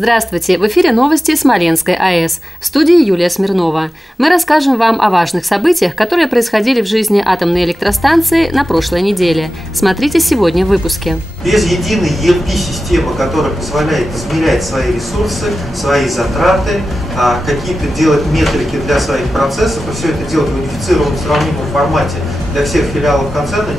Здравствуйте! В эфире новости Смоленской АЭС. В студии Юлия Смирнова. Мы расскажем вам о важных событиях, которые происходили в жизни атомной электростанции на прошлой неделе. Смотрите сегодня в выпуске. Без единой ERP-системы, которая позволяет измерять свои ресурсы, свои затраты, а какие-то делать метрики для своих процессов, и все это делать в унифицированном сравнимом формате для всех филиалов концерна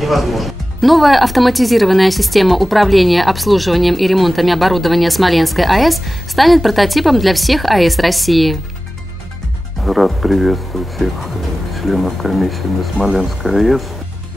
невозможно. Новая автоматизированная система управления обслуживанием и ремонтами оборудования Смоленской АЭС станет прототипом для всех АЭС России. Рад приветствовать всех э, членов комиссии на Смоленской АЭС.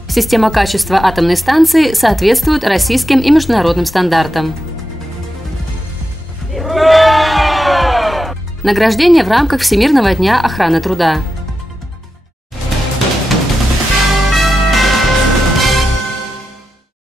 Система качества атомной станции соответствует российским и международным стандартам. Награждение в рамках Всемирного дня охраны труда.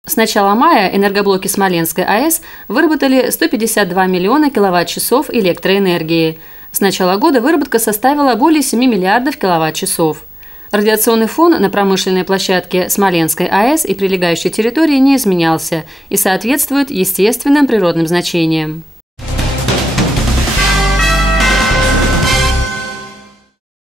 С начала мая энергоблоки Смоленской АЭС выработали 152 миллиона киловатт-часов электроэнергии. С начала года выработка составила более 7 миллиардов киловатт-часов. Радиационный фон на промышленной площадке Смоленской АЭС и прилегающей территории не изменялся и соответствует естественным природным значениям.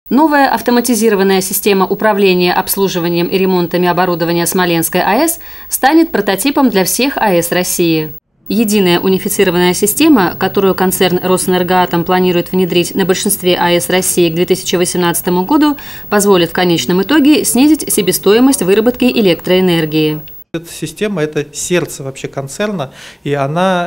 Новая автоматизированная система управления обслуживанием и ремонтами оборудования Смоленской АЭС станет прототипом для всех АЭС России. Единая унифицированная система, которую концерн «Росэнергоатом» планирует внедрить на большинстве АЭС России к 2018 году, позволит в конечном итоге снизить себестоимость выработки электроэнергии. Эта система – это сердце вообще концерна, и она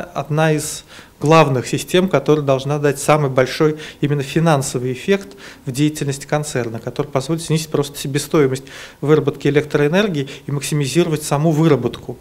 одна из главных систем, которая должна дать самый большой именно финансовый эффект в деятельности концерна, который позволит снизить просто себестоимость выработки электроэнергии и максимизировать саму выработку.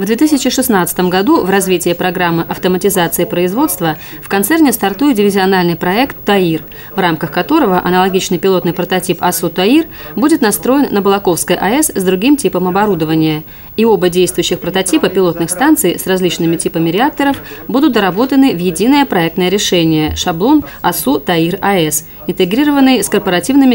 В 2016 году в развитии программы автоматизации производства в концерне стартует дивизиональный проект «ТАИР», в рамках которого аналогичный пилотный прототип АСУ «ТАИР» будет настроен на Балаковской АЭС с другим типом оборудования. И оба действующих прототипа пилотных станций с различными типами реакторов будут доработаны в единое проектное решение – шаблон АСУ «ТАИР АЭС», интегрированный с корпоративными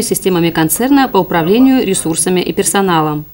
системами концерна по управлению ресурсами и персоналом.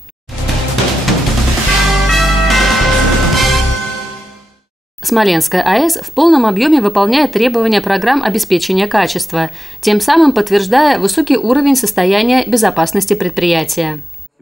Смоленская АЭС в полном объеме выполняет требования программ обеспечения качества, тем самым подтверждая высокий уровень состояния безопасности предприятия.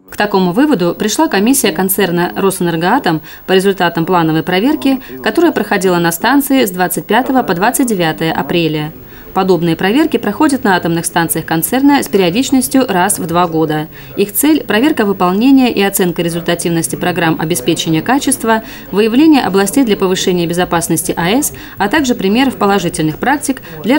К такому выводу пришла комиссия концерна «Росэнергоатом» по результатам плановой проверки, которая проходила на станции с 25 по 29 апреля. Подобные проверки проходят на атомных станциях концерна с периодичностью раз в два года. Их цель – проверка выполнения и оценка результативности программ обеспечения качества, выявление областей для повышения безопасности АЭС, а также примеров положительных практик для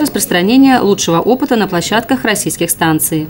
распространения лучшего опыта на площадках российских станций.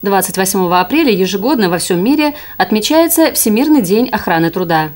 Двадцать восьмого апреля ежегодно во всем мире отмечается Всемирный день охраны труда.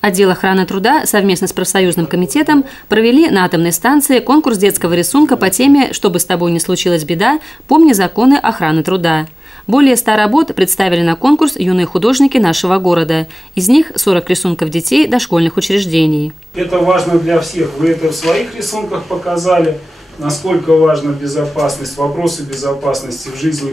Отдел охраны труда совместно с профсоюзным комитетом провели на атомной станции конкурс детского рисунка по теме «Чтобы с тобой не случилась беда, помни законы охраны труда». Более 100 работ представили на конкурс юные художники нашего города. Из них 40 рисунков детей дошкольных учреждений. Это важно для всех. Вы это в своих рисунках показали, насколько важна безопасность, вопросы безопасности в жизни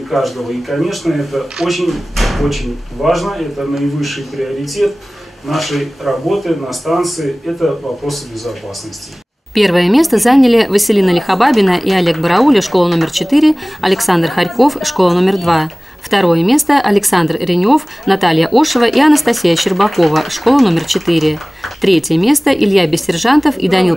каждого. И, конечно, это очень-очень важно, это наивысший приоритет нашей работы на станции – это вопросы безопасности. Первое место заняли Василина Лихобабина и Олег Барауля, школа номер 4, Александр Харьков, школа номер 2. Второе место – Александр Ренев, Наталья Ошева и Анастасия Щербакова, школа номер 4. Третье место – Илья Бессержантов и Данил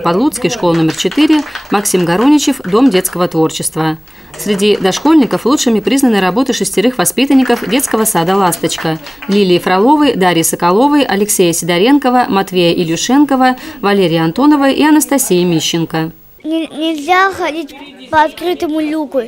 Подлуцкий, школа номер 4, Максим Гороничев, Дом детского творчества. Среди дошкольников лучшими признаны работы шестерых воспитанников детского сада «Ласточка» – Лилии Фроловой, Дарьи Соколовой, Алексея Сидоренкова, Матвея Илюшенкова, Валерии Антоновой и Анастасии Мищенко. Нельзя ходить по открытому люку.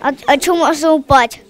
А, а что можно упасть?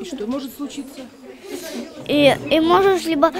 И что может случиться? И, и можешь либо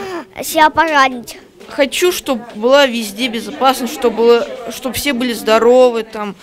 себя поранить. Хочу, чтобы была везде безопасность, чтобы, было, чтобы все были здоровы, там,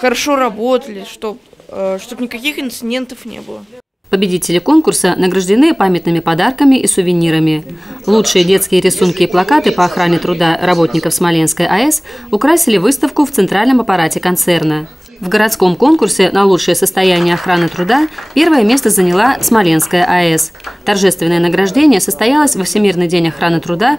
хорошо работали, чтобы, э, чтобы никаких инцидентов не было. Победители конкурса награждены памятными подарками и сувенирами. Лучшие детские рисунки и плакаты по охране труда работников Смоленской АЭС украсили выставку в центральном аппарате концерна. В городском конкурсе на лучшее состояние охраны труда первое место заняла Смоленская АЭС. Торжественное награждение состоялось во Всемирный день охраны труда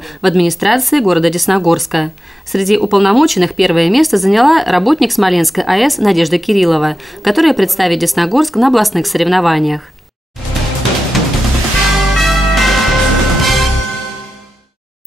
в администрации города Десногорска. Среди уполномоченных первое место заняла работник Смоленской АЭС Надежда Кириллова, которая представит Десногорск на областных соревнованиях.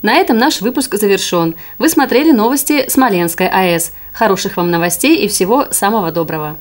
На этом наш выпуск завершен. Вы смотрели новости Смоленской АЭС. Хороших вам новостей и всего самого доброго.